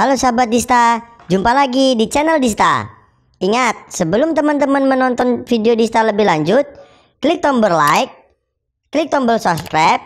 Halo sahabat Dista, jumpa lagi di channel Dista. Ingat, sebelum teman-teman menonton video Dista lebih lanjut, klik tombol like, klik tombol subscribe,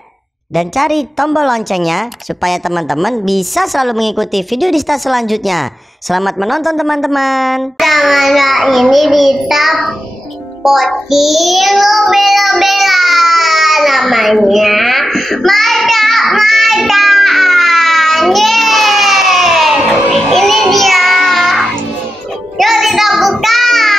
dan cari tombol loncengnya supaya teman-teman bisa selalu mengikuti video Dista selanjutnya. Selamat menonton teman-teman. Tangan ini Dista pocing bela-bela namanya mata mata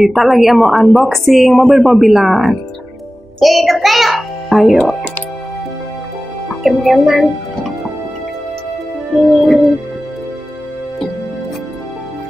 Kita lagi mau unboxing mobil-mobilan. jadi yuk Ayo. teman-teman hmm.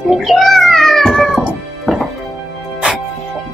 Ya.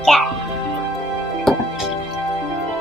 Ya.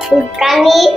Buka nih.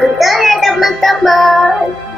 Itu ya teman-teman.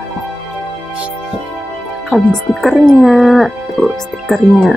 Ada stikernya. Tuh, stikernya.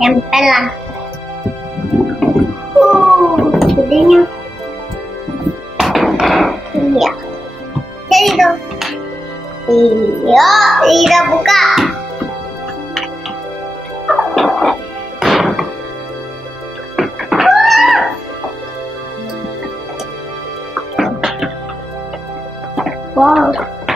Tempel lah. Uh, gedenya. Iya. Jadi dong. Iya, kita buka.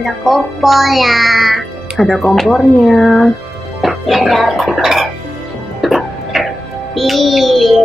Ada kompor ya. Ada kompornya. Ada pil.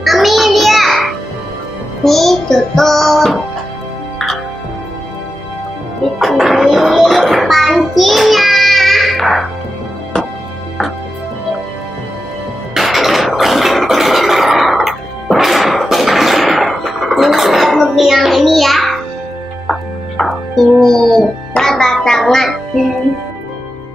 Ami dia. Nih tutup. Di sini pancinya.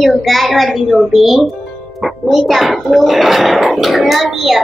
Juga buat di lubing. Ini campur lagi ya.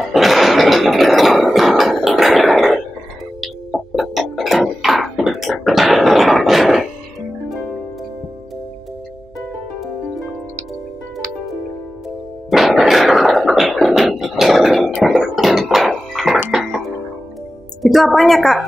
Itu apanya, Kak?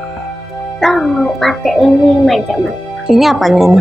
Tahu pakai ini macam-macam. Ini apanya ini?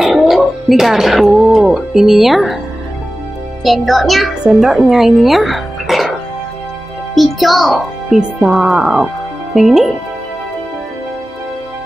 Sapu, Ini garpu. Ininya sendoknya, sendoknya, ininya pisau, pisau. Yang ini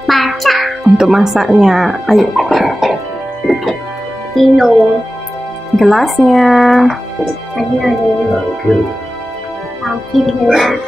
baca, untuk masaknya. Ayo, minum. gelasnya. Tadi ada Tangki gelas.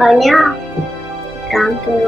Banyak aja.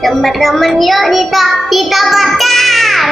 Teman-teman yuk kita kita makan.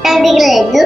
Tadi lagi.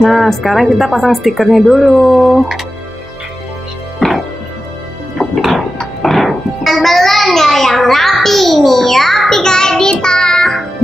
Nah, sekarang kita pasang stikernya dulu.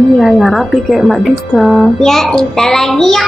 Iya, yang rapi kayak Mbak Dista. Ya, kita lagi ya.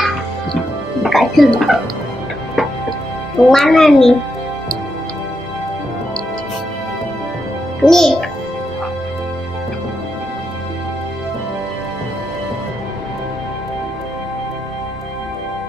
Buka dulu. Mana nih? Nih.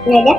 Ini ada.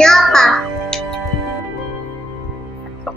Ini apa?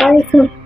Oh, itu.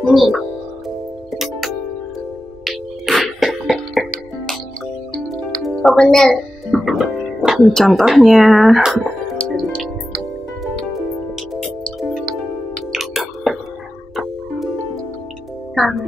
Ini. Oh. Ini contohnya.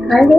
Kali.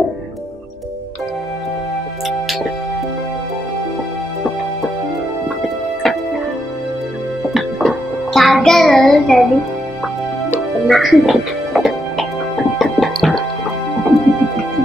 Kagak tadi. Kena.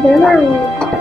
belarus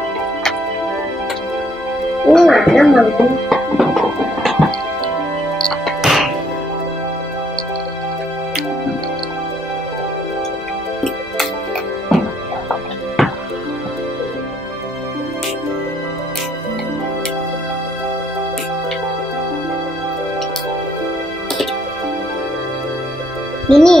Ini.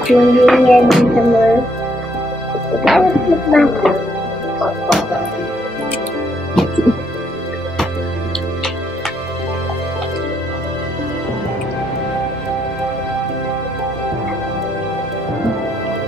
Kunjungnya teman.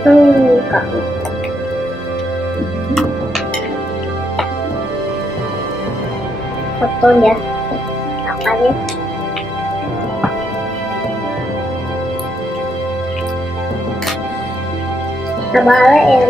Hmm. Foto ya. Apa ya? Kebalik ya.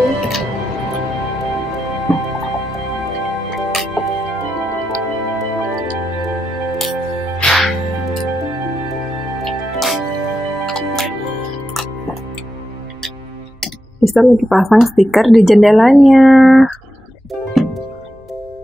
Dista lagi pasang stiker di jendelanya.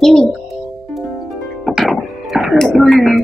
Ini. Mana?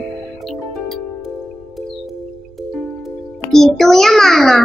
Pintunya mana?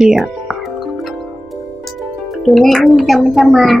Iya. Ini teman-teman.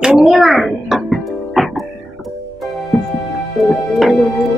Ini mana? Ini.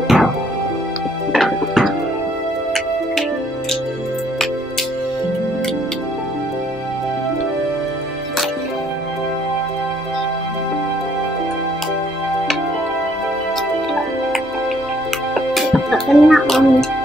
Tak kena.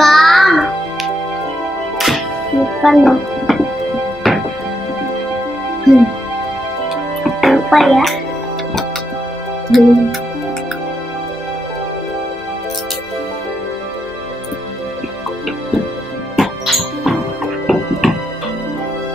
Bukan. Bukan loh. Hmm. Lupa ya. Hmm.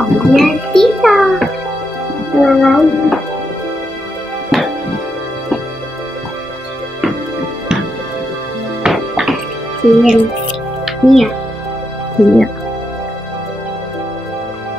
Omnya Tita. Selamat. Siang. Iya. Iya.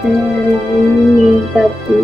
Ini tadi.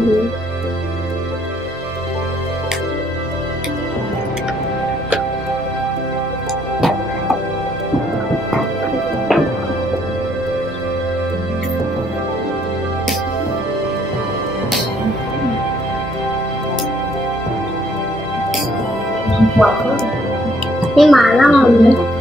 Ini mana ngomongnya?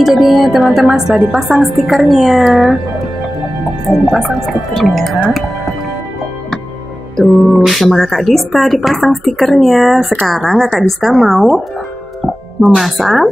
Ini jadinya teman-teman setelah dipasang stikernya. Setelah dipasang stikernya. Tuh, sama kakak Dista dipasang stikernya. Sekarang kakak Dista mau memasang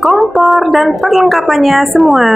kompor dan perlengkapannya semua.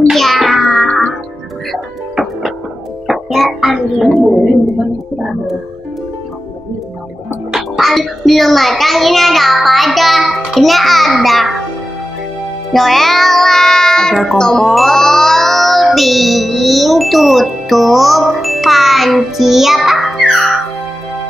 Iya. Ya ambil. Am- belum matang ini ada apa aja? Ini ada Noella, Ada kompor. tutup, panci apa?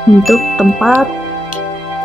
Untuk tempat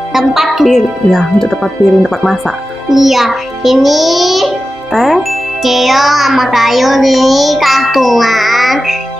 Tempat piring, ya untuk tempat piring, tempat masak. Iya, ini Teh, Ceo sama kayu ini kantungan.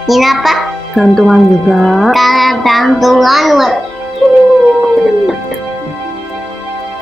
Ini apa? gantungan juga. Kantungan buat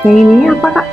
Yang ini apa kak?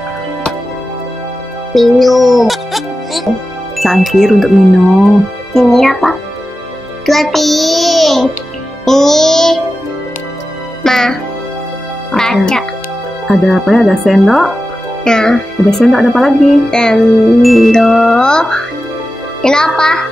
minum. Cangkir untuk minum. Ini apa? Dua piring. Ini mah kaca. Ada apa ya? Ada sendok. Nah, Ada sendok. Ada apa lagi? sendok. Ini apa?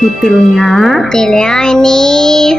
Sutilnya. Tilnya ini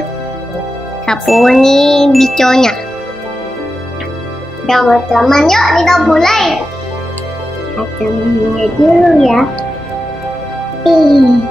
sapu ini biconya. Teman-teman, yuk kita mulai. Kacamanya dulu ya. Ih,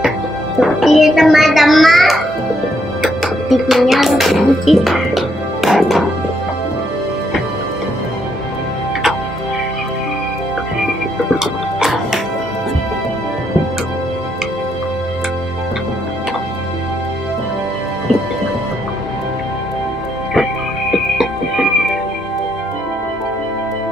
Oke teman-teman. TV-nya harus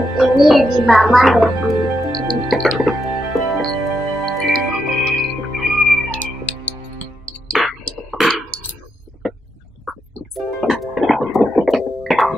dikunci. di bawah loh.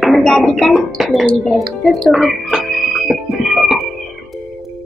Menjadikan lidah tutup.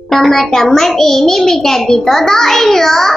Teman-teman ini bisa ditodoin loh.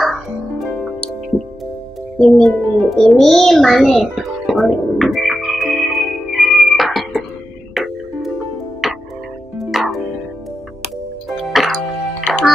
Ini ini mana? ya? Oh, Ini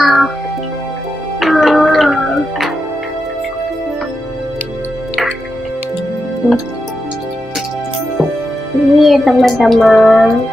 ya teman-teman.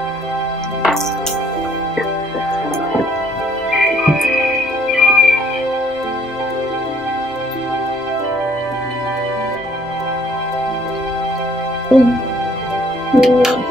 Hmm.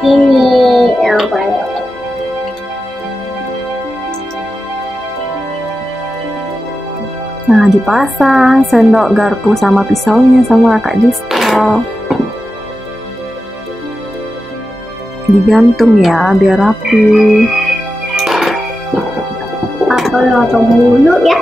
Ini apa Nah, dipasang sendok garpu sama pisaunya sama kakak Dista. Digantung ya, biar rapi. Apa atau mulu ya?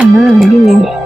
Nah, gini.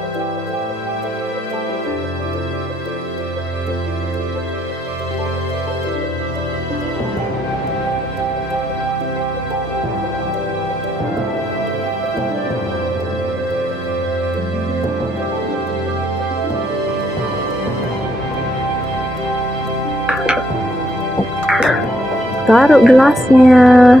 Taruh gelasnya.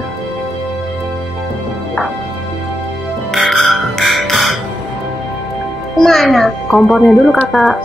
Mana? Kompornya dulu kakak.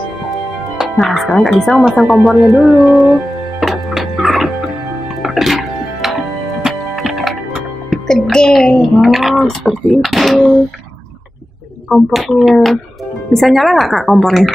Nah, sekarang kak Disa mau masang kompornya dulu. Gede. Oh, seperti itu. Kompornya. Bisa nyala nggak kak kompornya?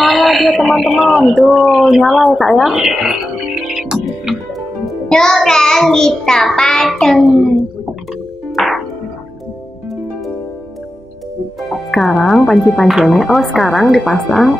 Nyala dia teman-teman. Tuh, nyala ya kak ya. Sekarang kita pasang. Sekarang panci-panciannya, oh sekarang dipasang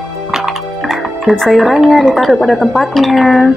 sayur-sayurannya ditaruh pada tempatnya.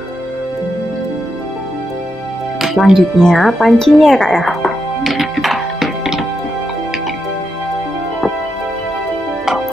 Selanjutnya pancinya ya kak ya.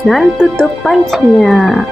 Dan tutup pancinya.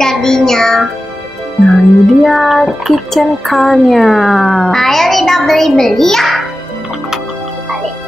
Tadinya. Nah ini dia kitchen car-nya. Saya tidak beli-beli ya.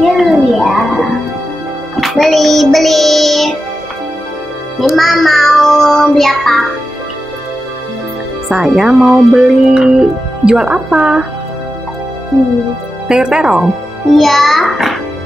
Beli ya. Beli-beli. Mama mau beli apa? Saya mau beli jual apa? Hmm. Sayur terong. Iya.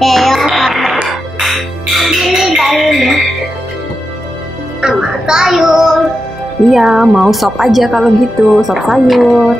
Teo sama. Ini sayurnya. Sama sayur. Iya, mau sop aja kalau gitu, sop sayur.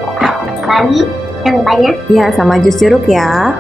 Lagi yang banyak. Iya, sama jus jeruk ya.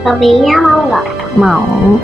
Toppingnya mau nggak? Mau.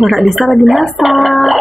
Kakak Dista lagi masak.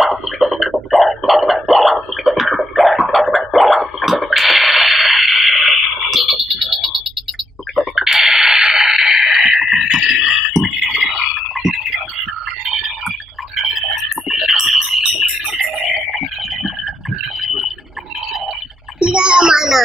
Yang mana?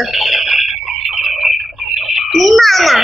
Ini mana?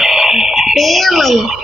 Ini mana?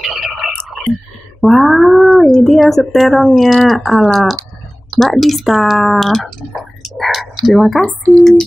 Wow, ini dia sup terongnya ala Mbak Dista. Terima kasih.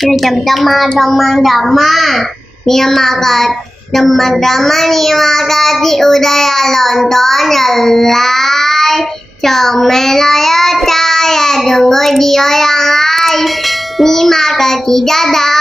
Teman-teman, teman-teman, terima kasih. Kasih udah ya nonton, ya like, komen, ya saya tunggu video yang lain. Terima kasih, dadah.